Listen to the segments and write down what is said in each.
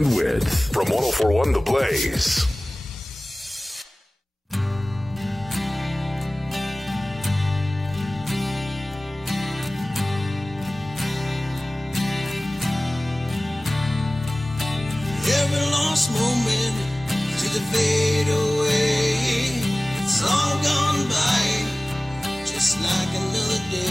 and. From 1041 The Blaze.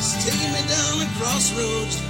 It's taking me down the crossroads.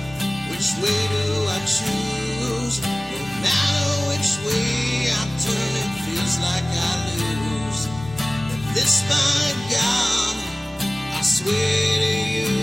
Which way do I choose? No matter which way I turn, it feels like I lose. But this, by God, I swear to you,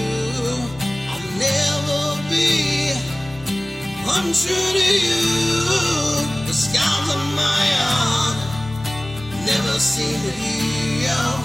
I'll never be untrue to you. The scars on my arm never seem to heal.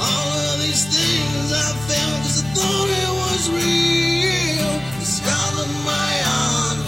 All of these things I felt cause I thought it was real. The scars on my arm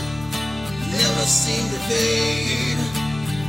never seem to fade.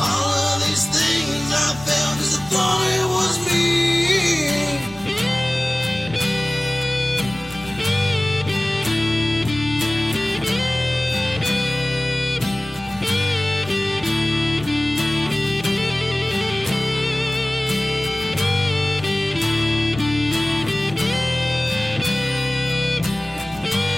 All of these things I felt I thought it was me.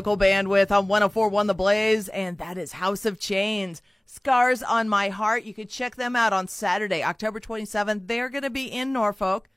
Local bandwidth on 1041 The Blaze, and that is House of Chains. Scars on My Heart. You can check them out on Saturday, October 27th. They're going to be in Norfolk.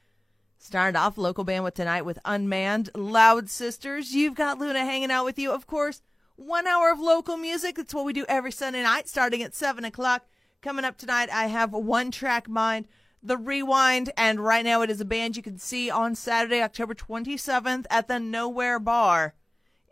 Starting off local bandwidth tonight with Unmanned Loud Sisters. You've got Luna hanging out with you. Of course, one hour of local music. That's what we do every Sunday night, starting at 7 o'clock. Coming up tonight, I have One Track Mind, The Rewind, and right now it is a band you can see on Saturday, October 27th at the Nowhere Bar.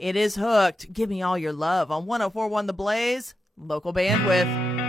It is hooked. Give me all your love on 1041 The Blaze, local bandwidth.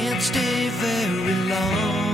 Can't stay very long,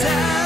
But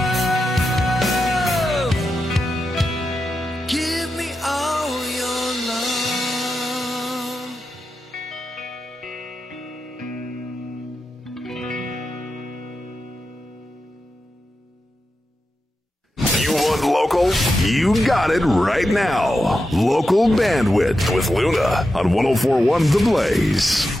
Bandwidth with Luna on 1041 The Blaze.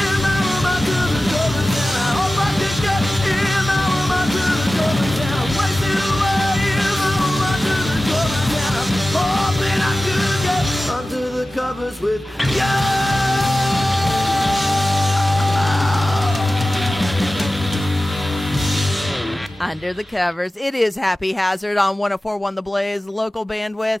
Covers. It is Happy Hazard on 1041 The Blaze, local bandwidth.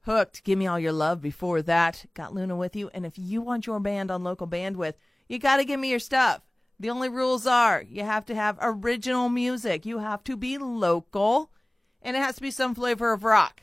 Hooked. Give me all your love before that. Got Luna with you. And if you want your band on local bandwidth, you got to give me your stuff. The only rules are you have to have original music, you have to be local, and it has to be some flavor of rock.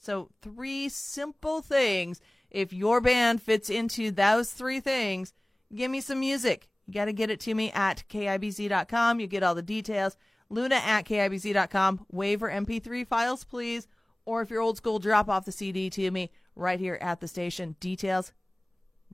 So, three simple things. If your band fits into those three things, give me some music. You got to get it to me at KIBZ.com. You get all the details. Luna at KIBZ.com. Waiver MP3 files, please. Or if you're old school, drop off the CD to me right here at the station. Details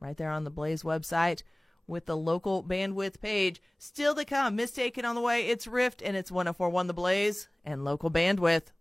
right there on the Blaze website with the local bandwidth page. Still to come. Mistaken on the way. It's Rift and it's 1041 The Blaze and local bandwidth.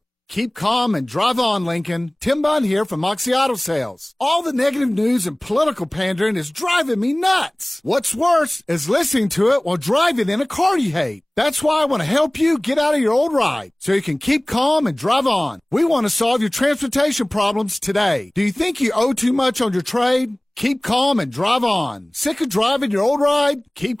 Keep calm and drive on, Lincoln. Tim Bunn here from Moxie Auto Sales. All the negative news and political pandering is driving me nuts. What's worse is listening to it while driving in a car you hate. That's why I want to help you get out of your old ride so you can keep calm and drive on. We want to solve your transportation problems today. Do you think you owe too much on your trade? Keep calm and drive on. Sick of driving your old ride? Keep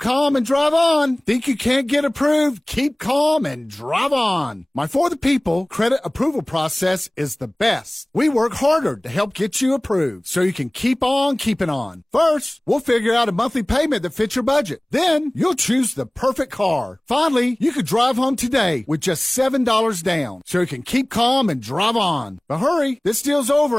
calm and drive on. Think you can't get approved? Keep calm and drive on. My For the People credit approval process is the best. We work harder to help get you approved so you can keep on keeping on. First, we'll figure out a monthly payment that fits your budget. Then, you'll choose the perfect car. Finally, you could drive home today with just $7 down so you can keep calm and drive on. But hurry, this deal's over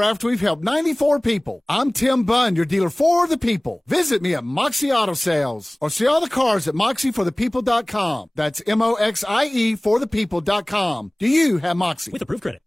after we've helped 94 people. I'm Tim Bunn, your dealer for the people. Visit me at Moxie Auto Sales or see all the cars at moxieforthepeople.com. That's M O X I E for the people.com. Do you have Moxie? with approved credit.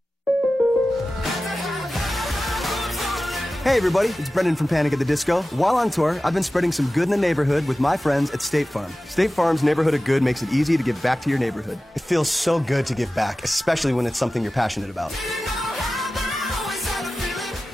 Hey everybody, it's Brendon from Panic at the Disco. While on tour, I've been spreading some good in the neighborhood with my friends at State Farm. State Farm's Neighborhood of Good makes it easy to give back to your neighborhood. It feels so good to give back, especially when it's something you're passionate about.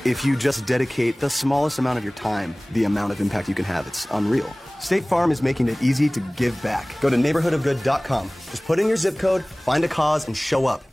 If you just dedicate the smallest amount of your time, the amount of impact you can have, it's unreal. State Farm is making it easy to give back. Go to neighborhoodofgood.com. Just put in your zip code, find a cause, and show up.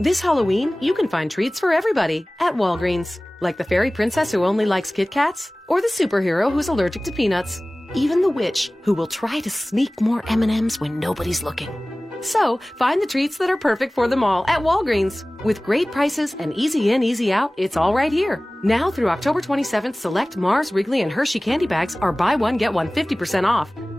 This Halloween, you can find treats for everybody at Walgreens. Like the fairy princess who only likes Kit Kats, or the superhero who's allergic to peanuts. Even the witch who will try to sneak more M&Ms when nobody's looking. So, find the treats that are perfect for them all at Walgreens. With great prices and easy in, easy out, it's all right here. Now through October 27th, select Mars, Wrigley, and Hershey candy bags are buy one, get one 50% off.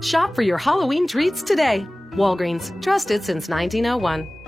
Shop for your Halloween treats today. Walgreens, trusted since 1901.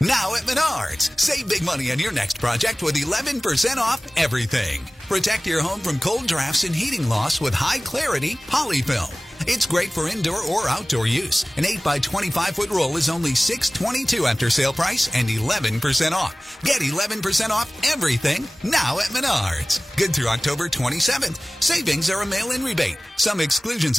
Now at Menards, save big money on your next project with 11% off everything. Protect your home from cold drafts and heating loss with high clarity polyfilm. It's great for indoor or outdoor use. An 8 by 25 foot roll is only 622 after sale price and 11% off. Get 11% off everything now at Menards. Good through October 27th. Savings are a mail in rebate. Some exclusions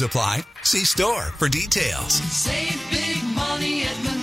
apply. See store for details. Save big money at Menards.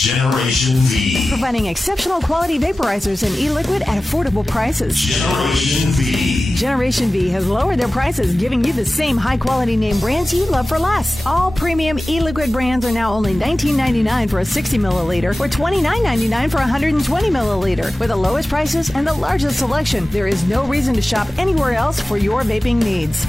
Generation V. Providing exceptional quality vaporizers and e-liquid at affordable prices. Generation V. Generation V has lowered their prices, giving you the same high quality name brands you love for less. All premium e-liquid brands are now only $19.99 for a 60 milliliter or $29.99 for a 120 milliliter. With the lowest prices and the largest selection, there is no reason to shop anywhere else for your vaping needs.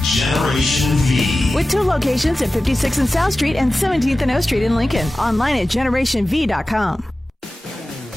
Generation V. With two locations at 56th and South Street and 17th and O Street in Lincoln. Online at generationv.com.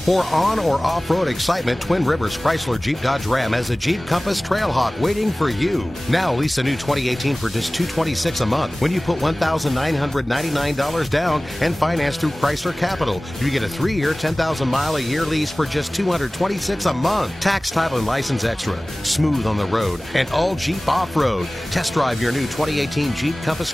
For on or off road excitement, Twin Rivers Chrysler Jeep Dodge Ram has a Jeep Compass Trailhawk waiting for you. Now lease a new 2018 for just $226 a month. When you put $1,999 down and finance through Chrysler Capital, you get a three year, 10,000 mile a year lease for just $226 a month. Tax, title, and license extra. Smooth on the road and all Jeep off road. Test drive your new 2018 Jeep Compass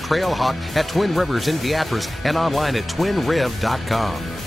Trailhawk at Twin Rivers in Beatrice and online at twinriv.com.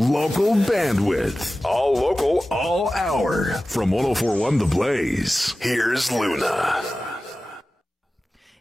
Local bandwidth. All local, all hour. From 1041 The Blaze. Here's Luna.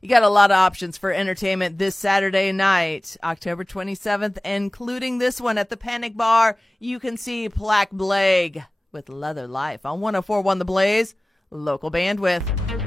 You got a lot of options for entertainment this Saturday night, October 27th, including this one at the Panic Bar. You can see Black Blague with Leather Life on 1041 The Blaze, local bandwidth.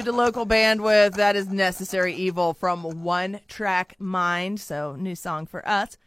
New to local bandwidth, that is Necessary Evil from One Track Mind. So, new song for us.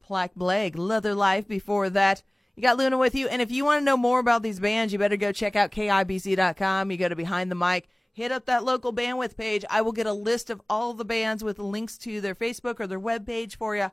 Plaque Blake, Leather Life before that. You got Luna with you. And if you want to know more about these bands, you better go check out KIBZ.com. You go to Behind the Mic, hit up that local bandwidth page. I will get a list of all the bands with links to their Facebook or their web page for you.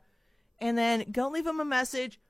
And then go leave them a message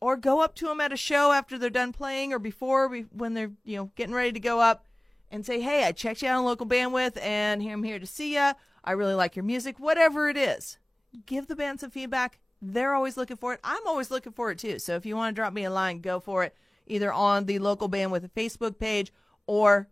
or go up to them at a show after they're done playing or before when they're you know getting ready to go up and say hey i checked you out on local bandwidth and here i'm here to see you i really like your music whatever it is give the band some feedback they're always looking for it i'm always looking for it too so if you want to drop me a line go for it either on the local bandwidth Facebook page or,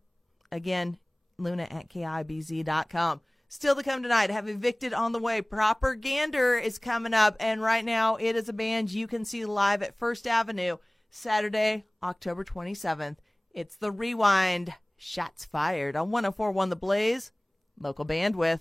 again, luna at KIBZ.com. Still to come tonight, have Evicted on the way. Propagander is coming up, and right now it is a band you can see live at First Avenue Saturday, October 27th. It's the Rewind. Shots fired on 1041 The Blaze, local bandwidth.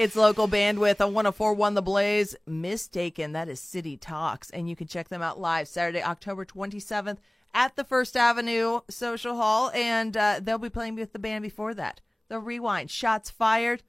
It's local bandwidth on 1041 The Blaze. Mistaken, that is City Talks. And you can check them out live Saturday, October 27th at the First Avenue Social Hall. And uh, they'll be playing with the band before that. The Rewind, Shots Fired.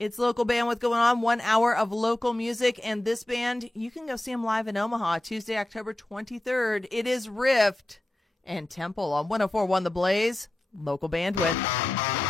It's local bandwidth going on, one hour of local music. And this band, you can go see them live in Omaha Tuesday, October 23rd. It is Rift and Temple on 1041 The Blaze, local bandwidth.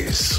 The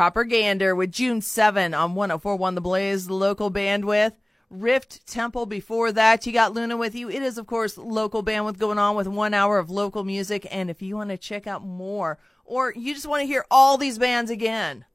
Propagander with June 7 on 1041 The Blaze, the local bandwidth. Rift Temple before that. You got Luna with you. It is, of course, local bandwidth going on with one hour of local music. And if you want to check out more, or you just want to hear all these bands again,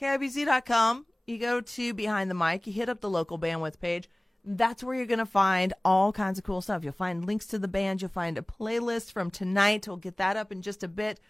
KIBZ.com. You go to Behind the Mic, you hit up the local bandwidth page. That's where you're going to find all kinds of cool stuff. You'll find links to the band. You'll find a playlist from tonight. We'll get that up in just a bit.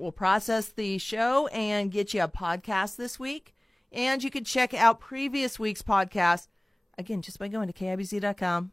We'll process the show and get you a podcast this week. And you can check out previous week's podcast, again, just by going to KIBZ.com,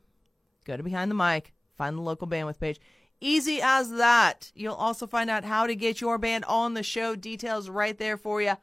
go to Behind the Mic, find the local bandwidth page. Easy as that. You'll also find out how to get your band on the show. Details right there for you.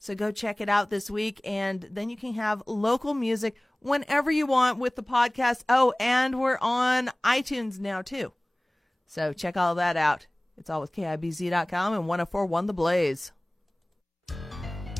So go check it out this week, and then you can have local music whenever you want with the podcast. Oh, and we're on iTunes now, too. So check all that out. It's all with KIBZ.com and 1041 The Blaze.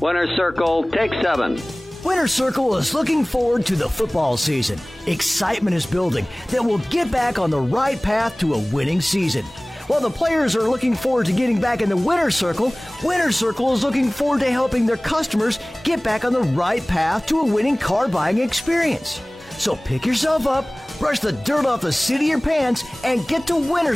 Winner Circle, take seven. Winner Circle is looking forward to the football season. Excitement is building that we'll get back on the right path to a winning season. While the players are looking forward to getting back in the Winner Circle, Winner Circle is looking forward to helping their customers get back on the right path to a winning car buying experience. So pick yourself up, brush the dirt off the seat of your pants, and get to Winner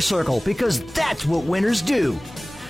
Circle because that's what winners do.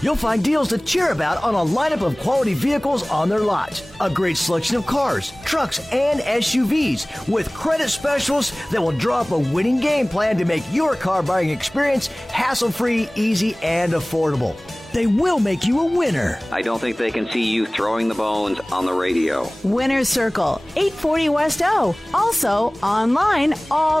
You'll find deals to cheer about on a lineup of quality vehicles on their lots. A great selection of cars, trucks, and SUVs with credit specialists that will draw up a winning game plan to make your car buying experience hassle free, easy, and affordable. They will make you a winner. I don't think they can see you throwing the bones on the radio. Winner's Circle, 840 West O. Also online all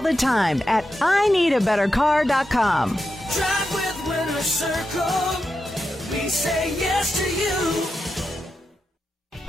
the time at IneedABetterCar.com. Drive with Winner Circle. We say yes to you.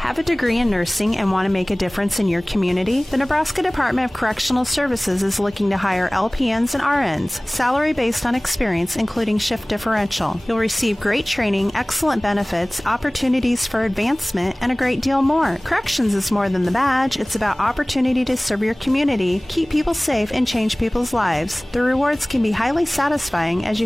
Have a degree in nursing and want to make a difference in your community? The Nebraska Department of Correctional Services is looking to hire LPNs and RNs, salary based on experience, including shift differential. You'll receive great training, excellent benefits, opportunities for advancement, and a great deal more. Corrections is more than the badge, it's about opportunity to serve your community, keep people safe, and change people's lives. The rewards can be highly satisfying as you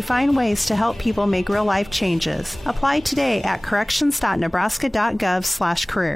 find ways to help people make real life changes. Apply today at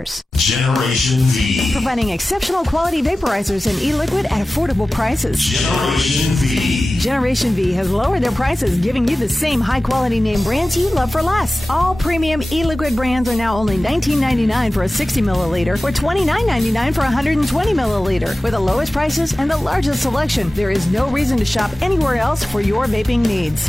Generation V. Providing exceptional quality vaporizers and e-liquid at affordable prices. Generation V. Generation V has lowered their prices, giving you the same high quality name brands you love for less. All premium e-liquid brands are now only $19.99 for a 60 milliliter or $29.99 for a 120 milliliter. With the lowest prices and the largest selection, there is no reason to shop anywhere else for your vaping needs.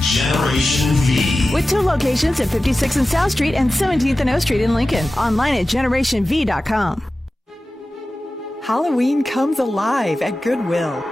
Generation V. With two locations at 56th and South Street and 17th and O Street in Lincoln. Online at generationv.com. Halloween comes alive at Goodwill.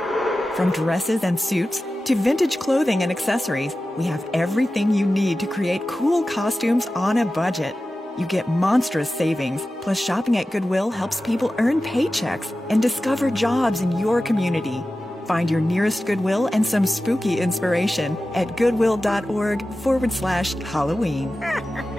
From dresses and suits to vintage clothing and accessories, we have everything you need to create cool costumes on a budget. You get monstrous savings, plus shopping at Goodwill helps people earn paychecks and discover jobs in your community. Find your nearest Goodwill and some spooky inspiration at goodwill.org forward slash Halloween.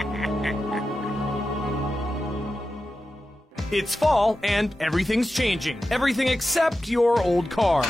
It's fall and everything's changing. Everything except your old car.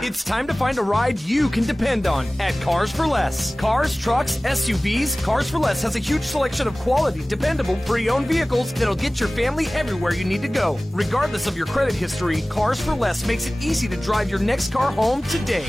It's time to find a ride you can depend on at Cars for Less. Cars, trucks, SUVs, Cars for Less has a huge selection of quality, dependable, pre owned vehicles that'll get your family everywhere you need to go. Regardless of your credit history, Cars for Less makes it easy to drive your next car home today.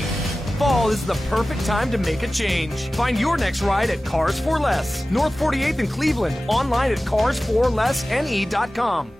Fall is the perfect time to make a change. Find your next ride at Cars for Less, North 48th in Cleveland, online at carsforlessne.com.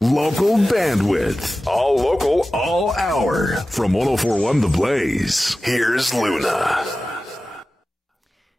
Local bandwidth. All local, all hour. From 1041 The Blaze, here's Luna.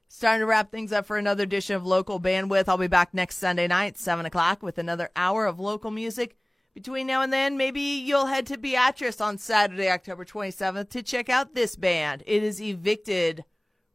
Starting to wrap things up for another edition of Local Bandwidth. I'll be back next Sunday night, 7 o'clock, with another hour of local music. Between now and then, maybe you'll head to Beatrice on Saturday, October 27th to check out this band. It is Evicted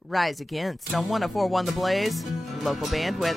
Rise Against on 1041 The Blaze, Local Bandwidth.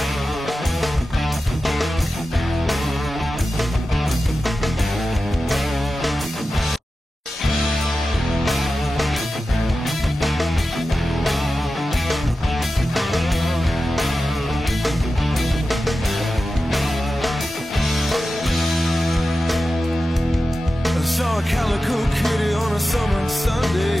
A calico kitty on a summer Sunday.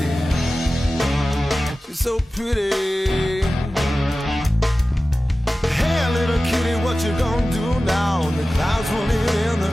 She's so pretty. Hey, little kitty, what you gonna do now? The clouds roll in and the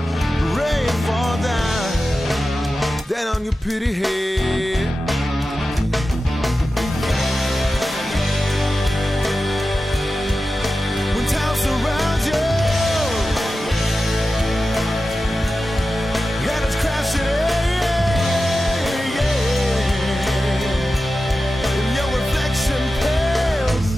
rain fall down, down on your pretty head.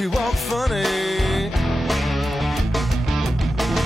He walked funny.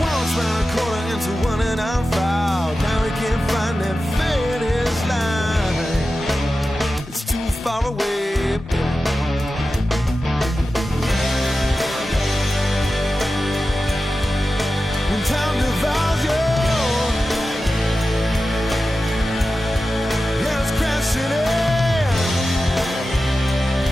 Once round a corner into one and I'm foul. Now he can't find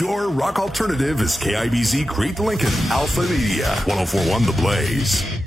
pure rock alternative is KIBZ Crete Lincoln, Alpha Media, 1041 The Blaze.